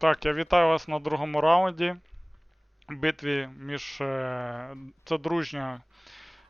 Так, я вітаю вас на другому раунді. Битві між. е, Це дружня,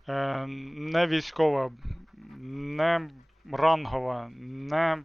е, не військова, не рангова, не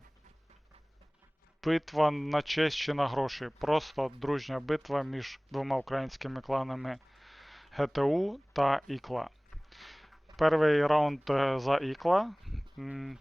битва на честь чи на гроші. Просто дружня битва між двома українськими кланами ГТУ та Ікла. Перший раунд е, за Ікла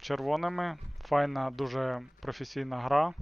червоними. Файна, дуже професійна гра.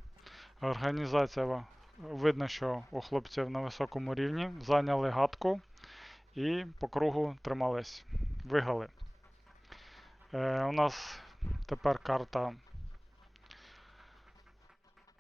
Організація видно, що у хлопців на високому рівні. Зайняли гадку і по кругу тримались. Виграли. Е, у нас тепер карта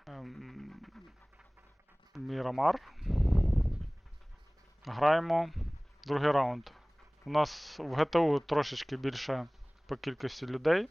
ем, Мірамар. Граємо другий раунд. У нас в ГТУ трошечки більше по кількості людей.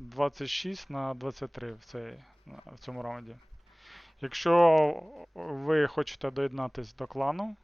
26 на 23 в, цей, в цьому раунді. Якщо ви хочете доєднатися до клану,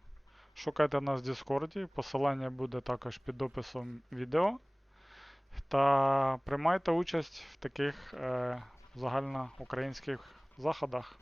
шукайте нас в Діскорді. Посилання буде також під описом відео. Та приймайте участь в таких е, загальноукраїнських заходах.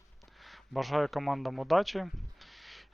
Бажаю командам удачі.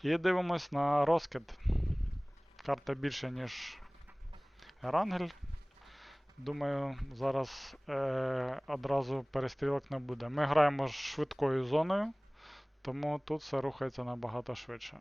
І дивимось на розкид. Карта більше, ніж Ерангель. Думаю, зараз е, одразу перестрілок не буде. Ми граємо швидкою зоною, тому тут все рухається набагато швидше.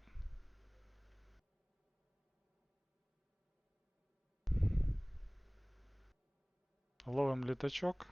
Ловим літачок.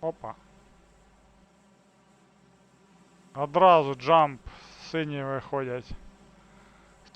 Опа. Одразу джамп сині виходять.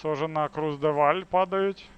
Тоже на круз деваль падають.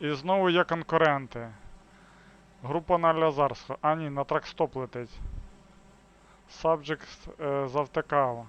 І знову є конкуренти. Група на Лязарську. А ні, на тракстоп летить. Subject е, завтикав.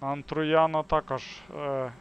Антруяно також. Е,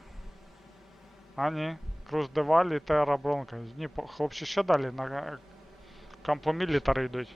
а ні. Круз Деваль і Терра Бронка. Ні, хлопці ще далі на е, йдуть.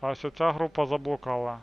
А ось ця група заблукала.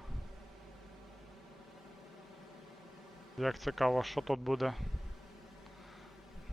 Як цікаво, що тут буде.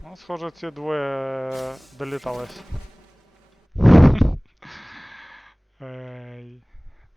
Ну, схоже, ці двоє е, долітались.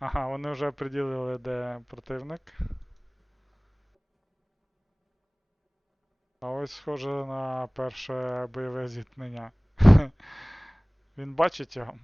Ага, вони вже приділили, де противник. А ось схоже на перше бойове зіткнення. Він бачить його.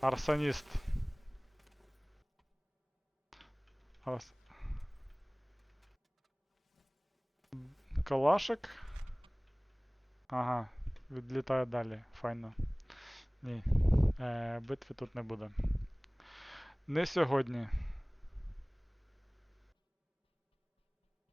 Арсоніст. Арс... Калашик. Ага, відлітає далі. Файно. Ні. Е, битви тут не буде. Не сьогодні.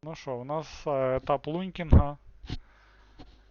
Ну що, у нас е, етап лункінга.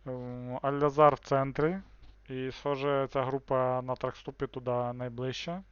Ем, Алязар в центрі. І схоже, ця група на тракступі туди найближча.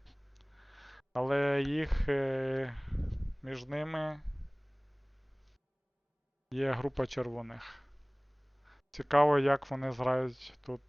Але їх е, між ними є група червоних. Цікаво, як вони зграють тут.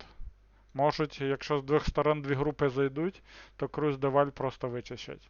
Можуть, якщо з двох сторон дві групи зайдуть, то Круз Деваль просто вичищать.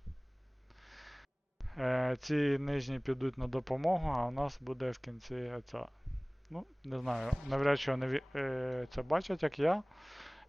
Е, ці нижні підуть на допомогу, а у нас буде в кінці ця. Ну, не знаю, навряд чи вони е, це бачать, як я.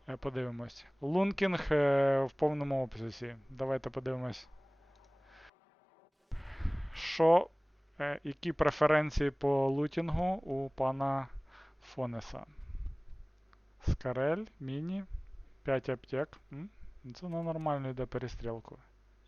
Е, подивимось. Лункінг е, в повному обсязі. Давайте подивимось. Що, е, які преференції по лутінгу у пана Фонеса? Скарель, міні, 5 аптек. М? Це на нормально йде перестрілку.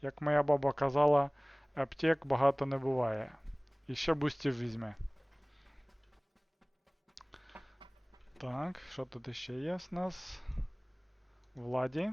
Як моя баба казала, аптек багато не буває. І ще бустів візьме. Так, що тут ще є з нас? Владі.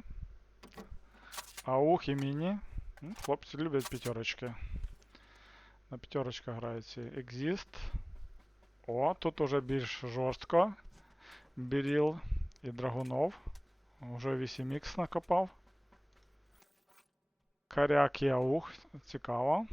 Аух і міні. М, Хлопці люблять п'ятерочки. На п'ятерочках грають ці. Exist. О, тут уже більш жорстко. Біріл і Драгунов. Уже 8х накопав. Коряк і аух. Цікаво.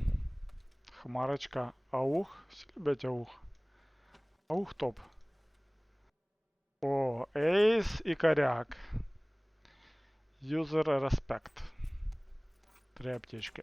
Хмарочка аух. Всі люблять аух. Аух топ. О, ейс і коряк. User Respect. Три аптечки.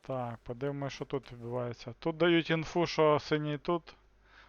Так, подивимось, що тут відбувається. Тут дають інфу, що синій тут.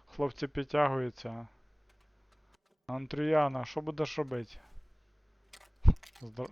Хлопці підтягуються. Антріяна, що будеш робити? Здор...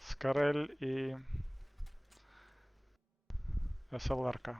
Скарель і СЛРка.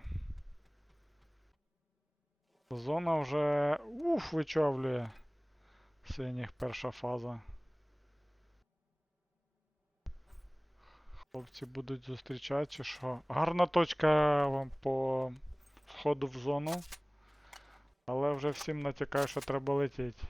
Зона вже уф вичавлює синіх перша фаза. Хлопці будуть зустрічати чи що? Гарна точка вам по входу в зону. Але вже всім натякає, що треба летіти.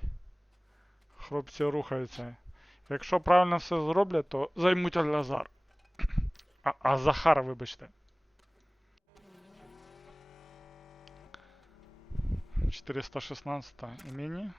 Хлопці рухаються. Якщо правильно все зроблять, то займуть Алязар. А, а Захар, вибачте. 416 і міні.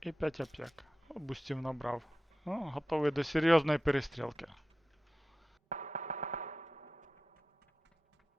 І 5 ап'як. Бустів набрав. Ну, готовий до серйозної перестрілки.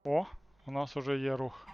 О, у нас уже є рух.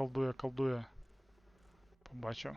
Колдує, колдує. Побачив.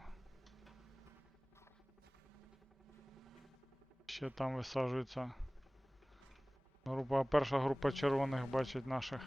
Ще там висаджується. Група, перша група червоних бачить наших.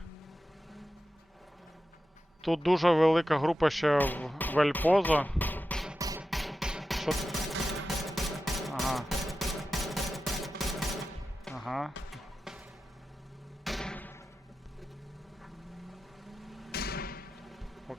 Тут дуже велика група ще в, Вельпоза. Що?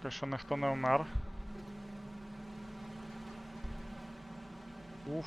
Поки що ніхто не вмер. Уф.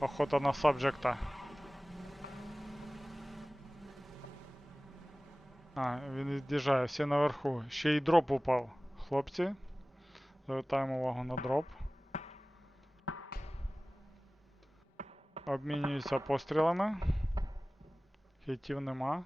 Охота на сабжекта. А, він від'їжджає, всі наверху. Ще й дроп упав. Хлопці. Звертаємо увагу на дроп. Обмінюються пострілами. Хітів нема.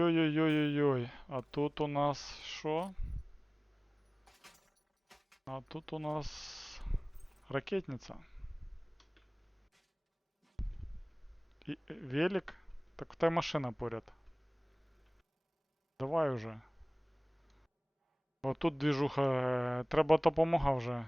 Ой-ой-ой-ой-ой-ой. А тут у нас що? А тут у нас ракетниця. І е, велик? Так та машина поряд. Давай уже. О, тут двіжуха. е, Треба допомога вже.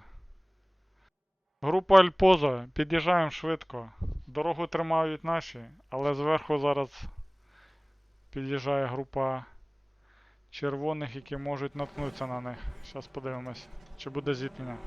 Група Альпоза. Під'їжджаємо швидко. Дорогу тримають наші, але зверху зараз під'їжджає група червоних, які можуть наткнутися на них. Зараз подивимось, чи буде зіткнення.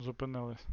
Зупинились.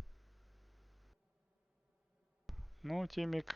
Ну, Тімік.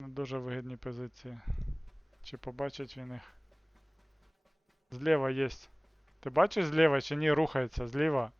Не дуже вигідні позиції. Чи побачить він їх? Зліва є. Ти бачиш зліва чи ні? Рухається зліва.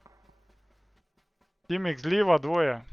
Тімік зліва двоє.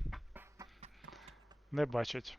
Не бачить.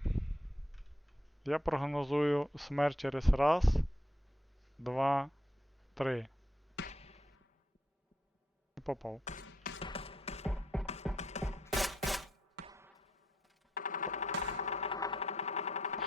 Я прогнозую смерть через раз, два, три. Попав.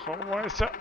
Ховайся.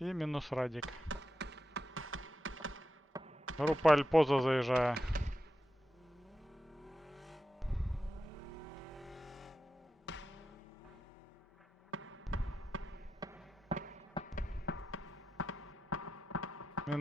І мінус Радік. Група Альпоза заїжджає.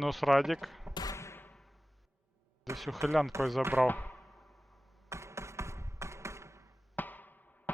Мінус Радік. Десь ухилянкою забрав.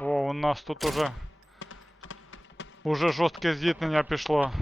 О, у нас тут уже уже жорстке зіткнення пішло.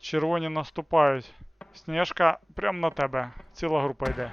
Червоні наступають. Снежка прямо на тебе. Ціла група йде.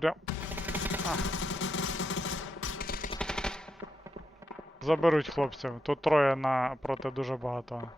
Прям. А. Заберуть хлопців. Тут троє на проти дуже багато.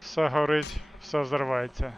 Все горить, все взривається.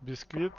Бісквіт.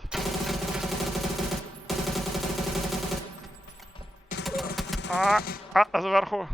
А, а, зверху.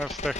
Не встиг.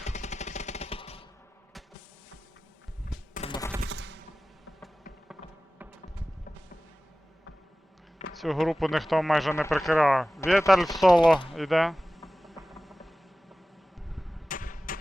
Цю групу ніхто майже не прикривав. Віталь в соло йде.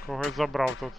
Когось забрав тут.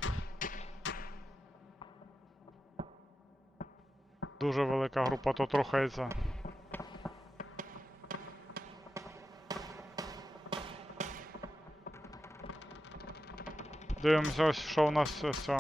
Дуже велика група тут рухається. Дивимося, що у нас все.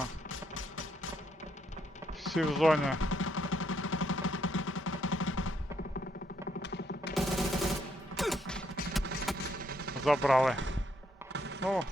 Всі в зоні. Забрали. Ну.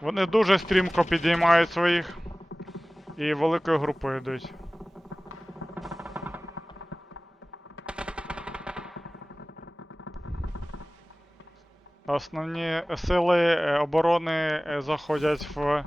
Вони дуже стрімко підіймають своїх. І великою групою йдуть. Основні сили е, оборони е, заходять в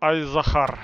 Айзахар.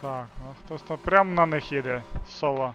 Так, ну хтось там прямо на них їде. Соло.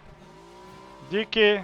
Дікі.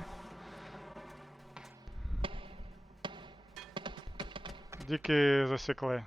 Дікі засікли.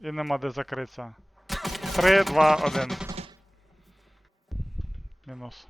І нема де закритися. 3, 2, 1. Мінус.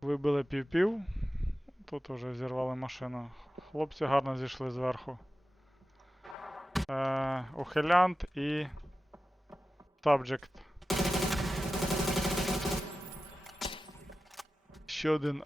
Вибили пів-пів. Тут уже зірвали машину. Хлопці гарно зійшли зверху. Е, ухилянт і. Subject. Ще один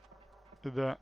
іде.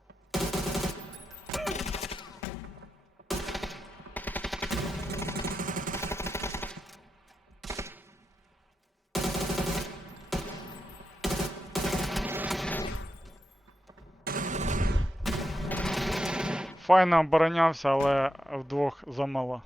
Файно оборонявся, але вдвох замало.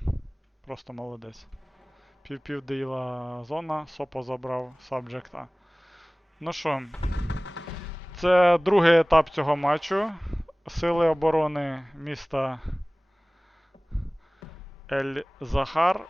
Просто молодець. Пів-пів доїла зона, Сопо забрав сабджекта. Ну що, це другий етап цього матчу. Сили оборони міста Ель Захар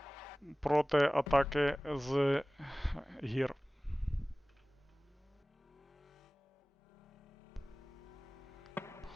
проти атаки з гір.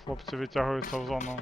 Хлопці відтягуються в зону.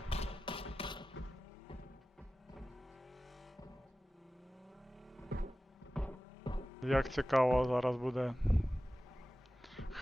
Як цікаво зараз буде.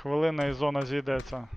Хвилина і зона зійдеться.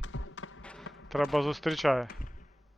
Треба зустрічай.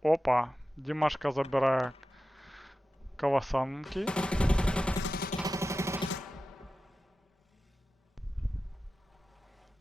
Опа. Дімашка забирає кавасанки.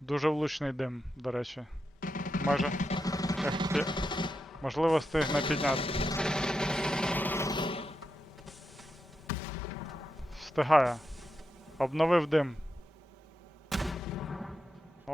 Дуже влучний дим, до речі. Майже. Можливо, встигне підняти. Встигає. Обновив дим.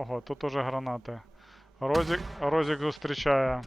Ого, тут уже гранати. Розік, Розік зустрічає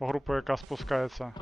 групу, яка спускається.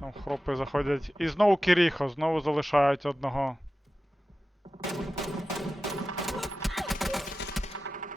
Там хропи заходять. І знову Кіріхо, знову залишають одного.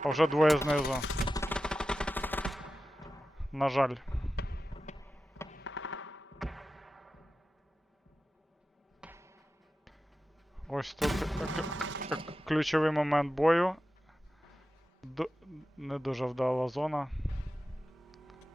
А вже двоє знизу. На жаль. Ось тут к- ключовий момент бою. Д- не дуже вдала зона.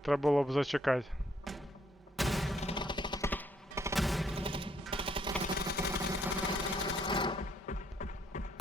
Треба було б зачекати.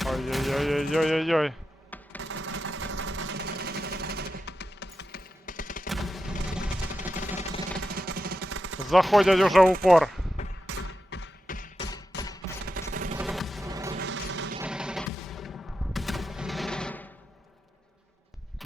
Ой-ой-ой-ой-ой-ой. Заходять уже в упор.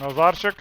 Назарчик.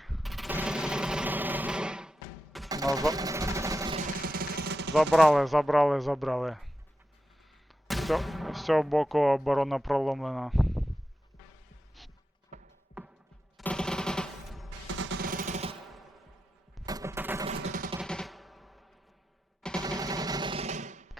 Наза... Забрали, забрали, забрали. Все, все боку оборона проломлена.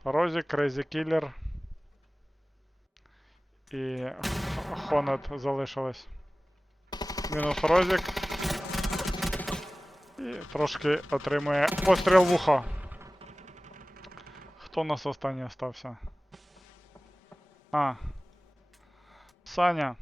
Розі, Крейзі Кіллер. І Хонет залишилось. Мінус Розік. І трошки отримує постріл в ухо. Хто у нас останній остався? А. Саня.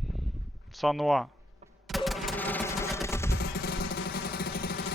Сануа.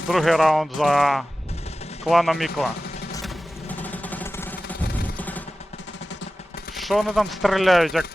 Другий раунд за кланом Ікла. Що вони там стріляють, як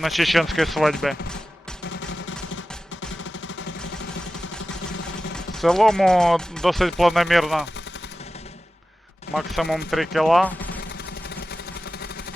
на чеченській свадьбі? В цілому досить планомірно. Максимум 3 кіла.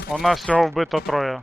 У нас всього вбито троє.